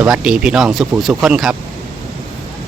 สวัสดีพี่น้องสุภูสุขคนครับ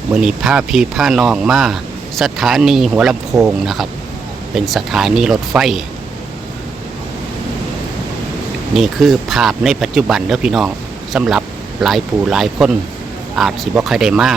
มือนี้ผ้าพีผ้านองมาสถานีหัวลำโพงนะครับ เป็นสถานีรถไฟ นี่คือภาพในปัจจุบันเด้อพี่น้องสำหรับหลายผู้หลายคนอาจสิบ่ค่อยได้มา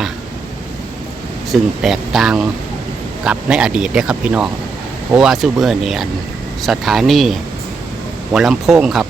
ซึ่งแตกต่างกับในอดีตเด้ครับพี่น้อง เพราะว่าซูเบอร์เนี่ยนสถานีหัวลำโพงครับ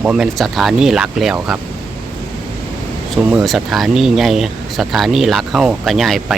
โมเมนสถานีหลักแล้วครับ สูมือสถานีใหญ่สถานีหลักเข้ากระย่ายไป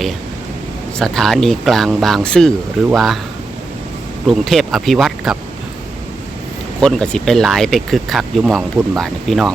สถานีกลางบางซื่อหรือว่ากรุงเทพอภิวัตกับ คนก็สิไปหลายไปคึกคักอยู่หมองพุ่นบาทนี่พี่น้อง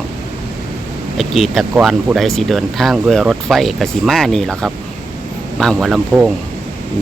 ไอ้กีตะกรผู้ใดสิเดินทางด้วยรถไฟกสิมานี่แหละครับ มาหัวลำโพง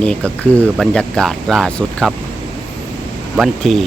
นี่ก็คือบรรยากาศล่าสุดครับ วันที่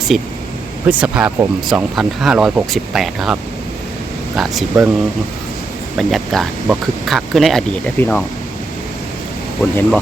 30 พฤษภาคม 2568 ครับ กะสิเบิงบรรยากาศบ่คึกคักขึ้นในอดีตนะพี่น้องคุณเห็นบ่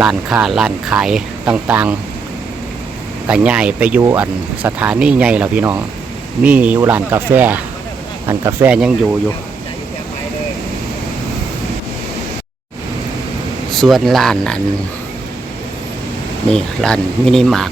ร้านค้าร้านขายต่างๆก็ใหญ่ไปอยู่อันสถานีใหญ่แล้วพี่น้อง มีอยู่ร้านกาแฟร้านกาแฟยังอยู่อยู่ ส่วนร้านอัน นี่ร้านมินิมาร์ท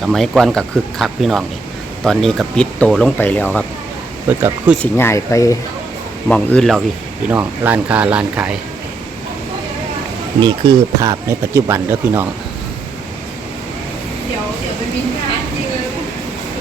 สมัยก่อนก็คึกคักพี่น้องนี่ตอนนี้ก็ปิดโตลงไปแล้วครับ พื่อกับคือสิง่ายไปมองอื่นเราพี่พี่น้องร้านค้าร้านขาย นี่คือภาพในปัจจุบันเด้อพี่น้องเดี๋ยวเดี๋ยวไปบินงานจริงเลย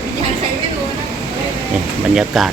บินงานใครไม่รู้นะนี่บรรยากาศ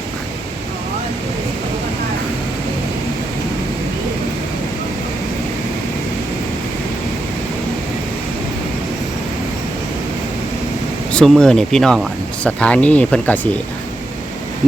ซูมือนี่ยพี่น้องสถานีเพิ่นกสิ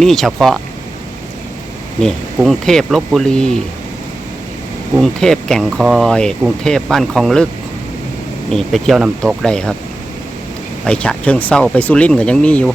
มีเฉพาะ นี่กรุงเทพลบบุรี กรุงเทพแก่งคอย กรุงเทพบ้านคลองลึก นี่ไปเที่ยวน้ำตกได้ครับ ไปฉะเชิงเศร้าไปสุรินทร์ก็ยังมีอยู่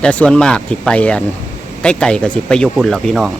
แต่ส่วนมากที่ไปอันใกล้ๆก็สิไปยู่พุ่นหรอพี่น้อง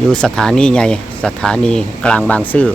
อยู่สถานีใหญ่สถานีกลางบางซื่อ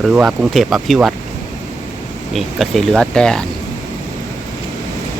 หรือว่ากรุงเทพอภิวัตรนี่ก็สิเหลือแต่อัน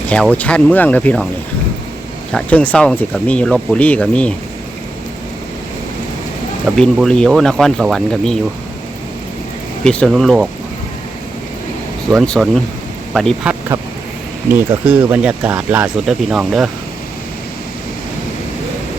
แถวชานเมืองเด้อพี่น้องนี่ ฉะเชิงเศร้าสิก็มีอยู่ลบบุรีก็มีกบินบุรีโอ้นครสวรรค์ก็มีอยู่ พิษณุโลก สวนสนปฏิพัฒน์ครับ นี่ก็คือบรรยากาศล่าสุดเด้อพี่น้องเด้อ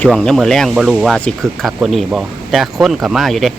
ช่วงยังมือแรงบรูว่าสิคึกคักกว่านี้บ่แต่คนกับมาอยู่เด้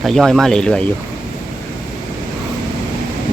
ทยอยมาเรื่อยๆอยู่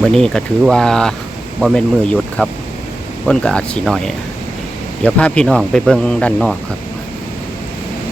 มื้อนี้ก็ถือว่าบ่แม่นมือหยุดครับคนก็อาจสิหน่อย ดี๋ยวพาพี่น้องไปเบิ่งด้านนอกครับ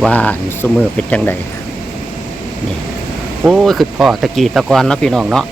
ว่าซุมือเป็นจังใดนี่โอ้ยคือพ่อตะกี้ตะกอนนะพี่น้องเนาะ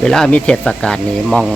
เวลามีเทศกาลนี่มอง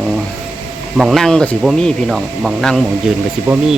มองนั่งก็สิบ่มีพี่น้องมองนั่งมองยืนก็สิบ่มี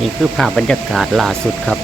นี่คือภาพบรรยากาศล่าสุดครับ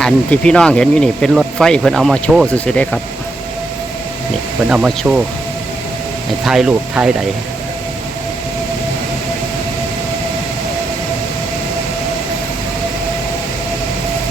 อันที่พี่น้องเห็นอยู่นี่ เป็นรถไฟเพิ่นเอามาโชว์ซื่อๆได้ครับนี่เพิ่นเอามาโชว์ในถ่ายรูปถ่ายใด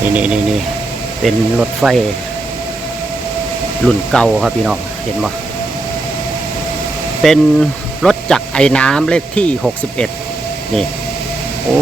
นี่นี่นี่นี่เป็นรถไฟ รุ่นเก่าครับพี่น้องเห็นไหมเป็นรถจักรไอ้น้ำเลขที่ 61 นี่ โอ้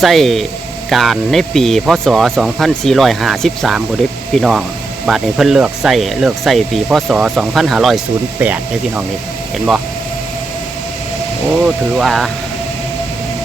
ใส่การในปีพศ 2453บุริพี่น้อง บาทนี้เพิ่นเลือกใส่เลือกใส่ปีพศ 2508เลยพี่น้องนี่เห็นบ่โอ้ถือว่า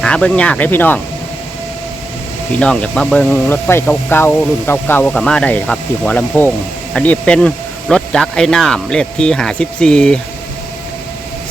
หาเบิ่งยากเลยพี่น้อง พี่น้องอยากมาเบิงรถไฟเก่าๆรุ่นเก่าๆก็มาได้ครับ ที่หัวลำโพง อันนี้เป็นรถจักรไอ้น้ำเลขที่หาสิบสี่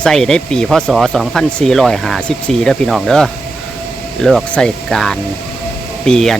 ใส่ในปีพศสองพันสี่ร้อยหาสิบสี่แล้วพี่น้องเด้อเลือกใส่การเปลี่ยน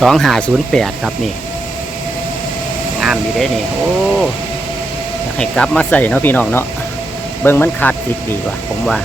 สองหาศูนย์แปดครับนี่งามดีเด้นี่โอ้อยากให้กลับมาใส่เนาะพี่น้องเนาะเบิ้งมันขาดติดดีกว่า ผมว่า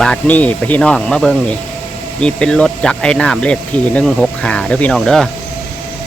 บาทนี่ไปพี่น้องมาเบิ้งนี่ นี่เป็นรถจักรไอ้น้ำเลขที่หนึ่งหกหาเด้อพี่น้องเด้อ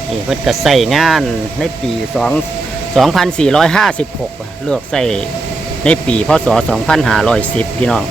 นี่เพิ่นก็ใส่งานในปีสองสองพันสี่ร้อยห้าสิบหกเลือกใส่ในปีพศสองพันห้าร้อยสิบพี่น้อง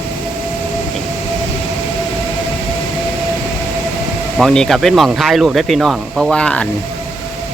มองนี้กับเป็นมองท้ายรูปได้พี่น้อง เพราะว่าอัน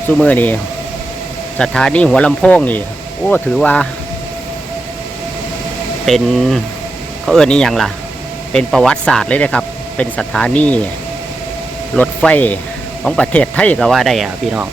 ซูมือนี่สถานีหัวลำโพงนี่โอ้ถือว่า เป็นเขาเอ่นนี่ยังล่ะ เป็นประวัติศาสตร์เลยนะครับ เป็นสถานีรถไฟของประเทศไทยก็ว่าได้อะพี่น้อง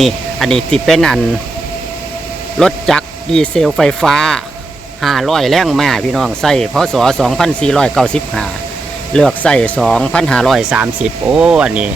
นี่ อันนี้สิเป็นอันรถจักรดีเซลไฟฟ้า500แรงม้าพี่น้องใส่พศ2495เลือกใส่2,530โอ้ อันนี้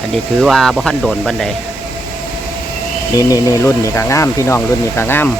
อันนี้ถือว่าบ่ทันโดนบันไดนี่นี่นี่รุ่นนี่ก็งาม พี่น้องรุ่นนี่ก็งาม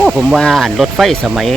อ้ผมว่าอันรถไฟสมัย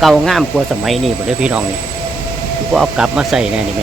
เก่างามกว่าสมัยนี้บ่ได้อพี่น้องนี่ก็เอากลับมาใส่แน่นี่ไหม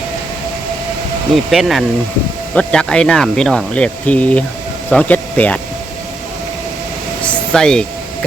นี่เป็นอันรถจักรไอ้น้ำพี่น้องเลขทีสองเจ็ดแปดใส่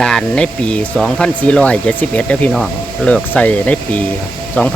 การในปี 2471เด้อพี่น้อง เลิกใส่ในปี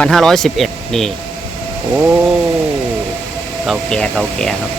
2511 นี่ โอ้ เก่าแก่เก่าแก่ครับ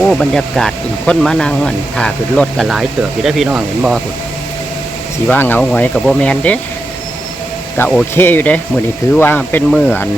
อ้บรรยากาศอินคนมานั่งอันพาขึ้นรถกันหลายเติบอยู่ได้พี่น้องเห็นบ่พุ่นสีว่าเงาหงอยกับโบแมนเด้ก็โอเคอยู่เด้มือนี้ถือว่าเป็นมืออัน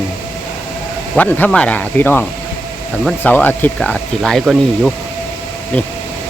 วันธรรมดาพี่น้องอันวันเสาร์อาทิตย์ก็อาจสิหลายกว่านี้อยู่นี่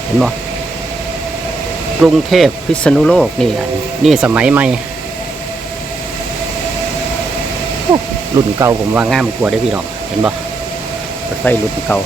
เห็นบ่กรุงเทพพิษณุโลกนี่อันนี่สมัยใหม่รุ่นเก่าผมว่างามกว่าได้พี่น้องเห็นบ่รถไฟรุ่นเก่า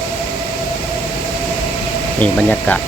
นี่บรรยากาศ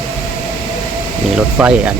นี่รถไฟอัน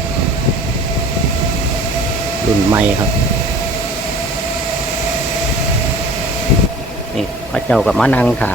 รุ่นใหม่ครับ นี่พระเจ้ากับมานังค่ะ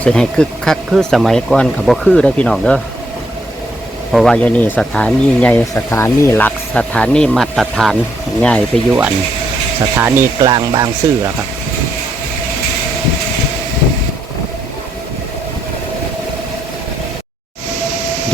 เสียให้คึกคักคือสมัยก่อนกับบ่คือเด้พี่น้องเด้อเพราะว่าอยู่นี่สถานีใหญ่สถานีหลัก สถานีมาตรฐานใหญ่ไปอยู่อัน สถานีกลางบางซื่อแล้วครับ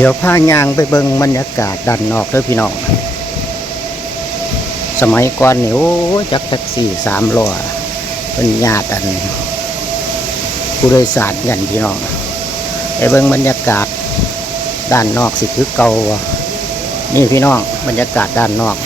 เดี๋ยวพายางไปเบิงบรรยากาศด้านนอกเด้อพี่น้อง สมัยก่อนเนี่ยโอ้ยจักแท็กซี่สามล้อเป็นญาติอันผู้โดยสารกันพี่น้องไปเบิงบรรยากาศด้านนอกสิคือเก่านี่พี่น้องบรรยากาศด้านนอก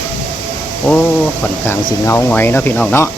โอ้ค่อนข้างสิเงาหงอยเนาะพี่น้องเนาะ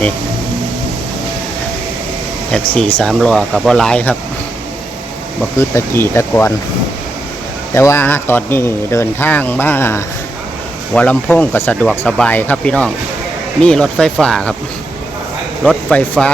นี่แท็กซี่สามล้อกับบ่หลายครับ บ่คือตะกี้ตะกอนแต่ว่าตอนนี้เดินทางมาหัวลำพงก็สะดวกสบายครับพี่น้อง มีรถไฟฟ้าครับ รถไฟฟ้า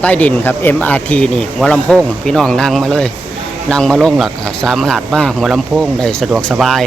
ใต้ดินครับ MRT นี่หัวลำพงพี่น้องนั่งมาเลย นั่งมาลงหลักสามารถมาหัวลำพงได้สะดวกสบาย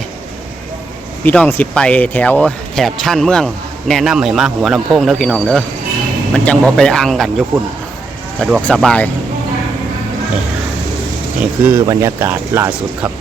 พี่น้องสิไปแถวแถบชั้นเมือง แนะนำให้มาหัวลำโพงเด้อพี่น้องเด้อมันจังบ่ไปอังกันอยู่คุณสะดวกสบาย นี่คือบรรยากาศล่าสุดครับ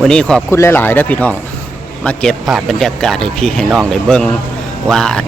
วันนี้ขอบคุณหลายๆนะพี่น้อง มาเก็บภาพบรรยากาศให้พี่ให้น้องได้เบิ่งว่าอัน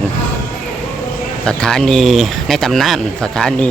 สถานีในตำนานสถานี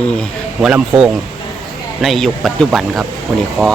หัวลำโพง ในยุคปัจจุบันครับ วันนี้ขอ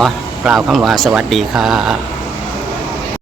กล่าวคำว่าสวัสดีครับ